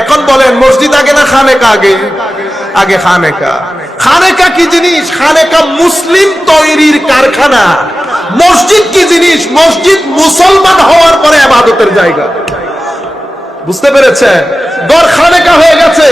এখন বলেন, মসজিদ আগে না খানেকা আগে? আগে খানেকা। খানেকা কি জিনিস? খানেকা মুসলিম তৈরির কারখানা। মসজিদ কি জিনিস? মসজিদ মুসলমান হওয়ার পরে আবাদতের জায়গা। বুঝতে পেরেছেন? গড় খানেকা হয়ে গেছে।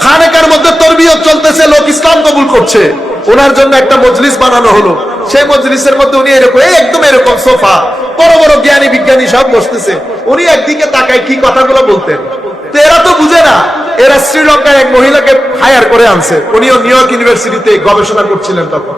খানেকার মধ্যে তরবিয়ত চলতেছে, লোক ইসলাম কবুল করছে। ওনার জন্য একটা মজলিস বানানো হলো। সেই মজলিসের মধ্যে উনি এরকম এই একদম এরকম সোফা। বড় বড় জ্ঞানী বিজ্ঞানী সব বসতেছে। উনি একদিকে তাকায় কি কথাগুলো বলতেন? এরা তো বুঝে না। এরা শ্রীলঙ্কায় এক মহিলাকে হায়ার করে আনছে। উনিও নিউ ইয়র্ক ইউনিভার্সিটিতে গবেষণা করছিলেন তখন।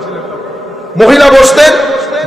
মহিলা বসতেন,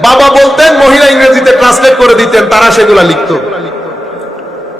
বাবা বলতেন, মহিলা ইংরেজিতে ট্রান্সলেট করে দিতেন, তারা সেগুলা লিখতো।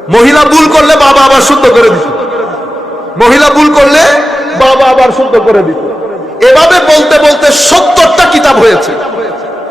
মহিলা ভুল করলে বাবা আবার শুদ্ধ করে দিত। মহিলা ভুল করলে বাবা আবার শুদ্ধ করে দিত। এভাবে বলতে বলতে সত্তরটা কিতাব হয়েছে।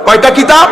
কয়টা কিতাব?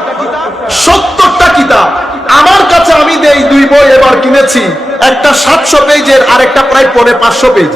সত্তরটা কিতাব। আমার কাছে আমি দেই দুই বই এবার কিনেছি একটা সাতশো পেজের আর একটা প্রায় পনে পাঁচশো পেজ।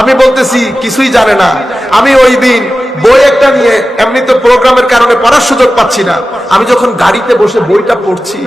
আমি বলতেছি, কিছুই জানে না। আমি ওই দিন বই একটা নিয়ে, এমনি তো প্রোগ্রামের কারণে পড়ার সুযোগ পাচ্ছি না। আমি যখন গাড়িতে বসে বইটা পড়ছি,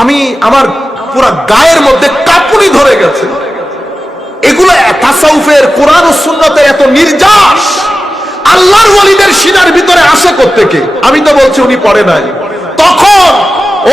আমি আমার পুরা গায়ের মধ্যে কাপুনি ধরে গেছে। এগুলো তাসাউফের কোরআন ও সুন্নতের এত নির্যাস, আল্লাহর ওয়ালিদের সিনার ভিতরে আসে কোত্থেকে? আমি তো বলছি উনি পড়ে নাই। তখন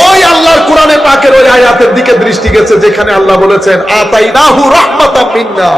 ওই আল্লাহর কোরআনে পাকের ওই আয়াতের দিকে দৃষ্টি গেছে, যেখানে আল্লাহ বলেছেন, আতাইনাহু রাহমাতাম মিন্না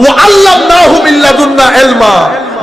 ওয়া আল্লামনাহু মিন লাদুন্না ইলমা।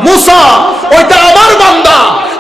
মুসা, ওইটা আমার বান্দা,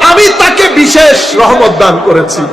আমি তাকে বিশেষ রহমত দান করেছি।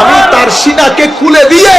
আমি তার সিনাকে খুলে দিয়ে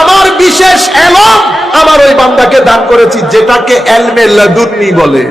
আমার বিশেষ এলম আমার ওই বান্দাকে দান করেছি, যেটাকে এলমে লাদুন্নি বলে।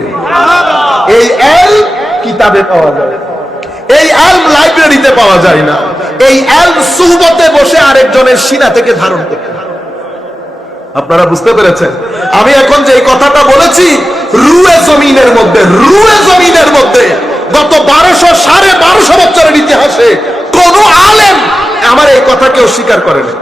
এই এল কিতাবে পাওয়া যায়। এই এলম লাইব্রেরিতে পাওয়া যায় না। এই এলম সুহবতে বসে আরেকজনের সিনা থেকে ধারণ করতে আপনারা বুঝতে পেরেছেন? আমি এখন যে কথাটা বলেছি, রুয়ে জমিনের মধ্যে, রুয়ে জমিনের মধ্যে গত বারোশো সাড়ে বারোশো বছরের ইতিহাসে কোন আলেম আমার এই কথা কেউ স্বীকার করে না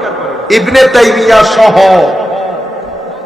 ইবনে তাইমিয়া সহ।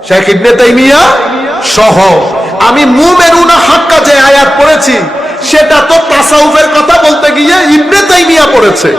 শেখ ইবনে তাইমিয়া সহ। আমি মুমেনুনা হাক্কা যে আয়াত পড়েছি, সেটা তো তাসাউফের কথা বলতে গিয়ে ইবনে তাইমিয়া পড়েছে।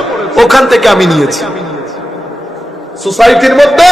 ওখান থেকে আমি নিয়েছি। সোসাইটির মধ্যে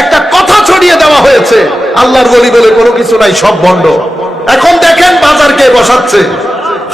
একটা কথা ছড়িয়ে দেওয়া হয়েছে। আল্লাহর বলি বলে কোনো কিছু নাই, সব বন্ধ। এখন দেখেন বাজার কে বসাচ্ছে।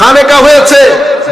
হানেকা হয়েছে,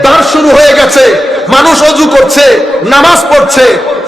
দাঁড় শুরু হয়ে গেছে। মানুষ অজু করছে, নামাজ পড়ছে,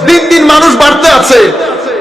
দিন দিন মানুষ বাড়তে আছে।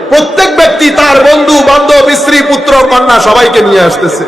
প্রত্যেক ব্যক্তি, তার বন্ধু, বান্ধব, স্ত্রী, পুত্র, কন্যা সবাইকে নিয়ে আসতেছে।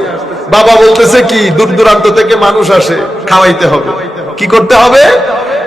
বাবা বলতেছে কি, দূর দূরান্ত থেকে মানুষ আসে, খাওয়াইতে হবে। কি করতে হবে?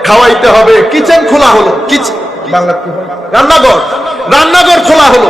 খাওয়াইতে হবে। কিচেন খোলা হলো? রান্নাঘর। রান্নাঘর খোলা হলো।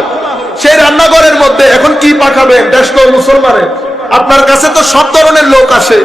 সেই রান্নাঘরের মধ্যে এখন কি পাঠাবেন? দেশ তো মুসলমানের। আপনার কাছে তো সব ধরনের লোক আসে।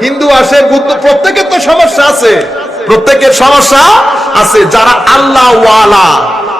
হিন্দু আসে, বুদ্ধ, প্রত্যেকের তো সমস্যা আছে। প্রত্যেকের সমস্যা আছে। যারা আল্লাহ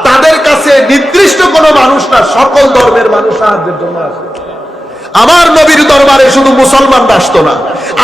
তাদের কাছে নির্দিষ্ট কোনো মানুষ না। সকল ধর্মের মানুষ সাহায্যের জন্য আসে। আমার নবীর দরবারে শুধু মুসলমান আসতো না।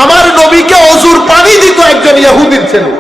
আমার নবীকে অজুর পানি দিত একজন ইহুদির ছেলে।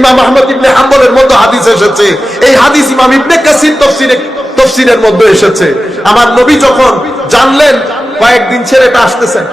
ইমাম আহমদ ইবনে হাম্বলের মধ্যে হাদিস এসেছে। এই হাদিস ইমাম ইবনে কাসির তফসিরে তফসিরের মধ্যে এসেছে। আমার নবী যখন জানলেন, কয়েকদিন ছেলেটা আসতেছেন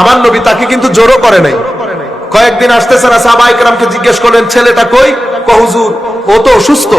আমার নবী তাকে কিন্তু জোরও করে নাই। কয়েকদিন আসতেছে না সাহাবা জিজ্ঞেস করলেন, ছেলেটা কই? কহুজুর ও তো অসুস্থ।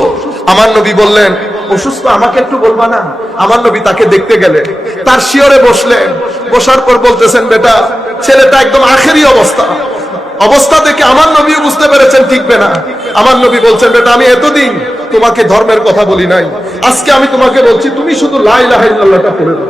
আমার নবী বললেন অসুস্থ, আমাকে একটু বলবা না? আমার নবী তাকে দেখতে গেলেন। তার শিওরে বসলেন। বসার পর বলতেছেন, বেটা, ছেলেটা একদম আখেরি অবস্থা। অবস্থা দেখে আমার নবীও বুঝতে পেরেছেন ঠিকবে না? আমার নবী বলছেন, বেটা, আমি এতদিন তোমাকে ধর্মের কথা বলি নাই। আজকে আমি তোমাকে বলছি, তুমি শুধু লাই লাহাইল্লাহটা পড়ে দাও।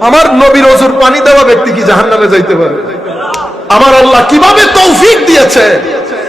আমার নবীর অজুর পানি দেওয়া ব্যক্তি কি জাহান নামে যাইতে পারে? আমার আল্লাহ কীভাবে তৌফিক দিয়েছে?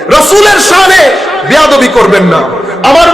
রসুলের শানে বেয়াদবি করবেন না। আমার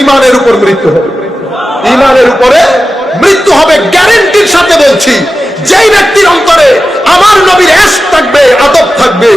ইমানের উপর মৃত্যু হবে। ইমানের উপরে মৃত্যু হবে গ্যারেন্টির সাথে বলছি। যেই ব্যক্তির অন্তরে আমার নবীর এস থাকবে, আদব থাকবে,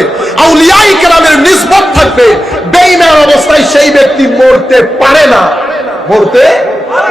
আউলিয়াই কেরামের নিসবত থাকবে বেইমান অবস্থায় সেই ব্যক্তি মরতে পারে না। মরতে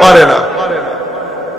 পারে না।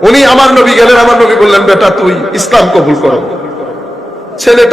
উনি আমার নবী গেলেন, আমার নবী বললেন, বেটা, তুই ইসলাম কবুল করো। ছেলেটা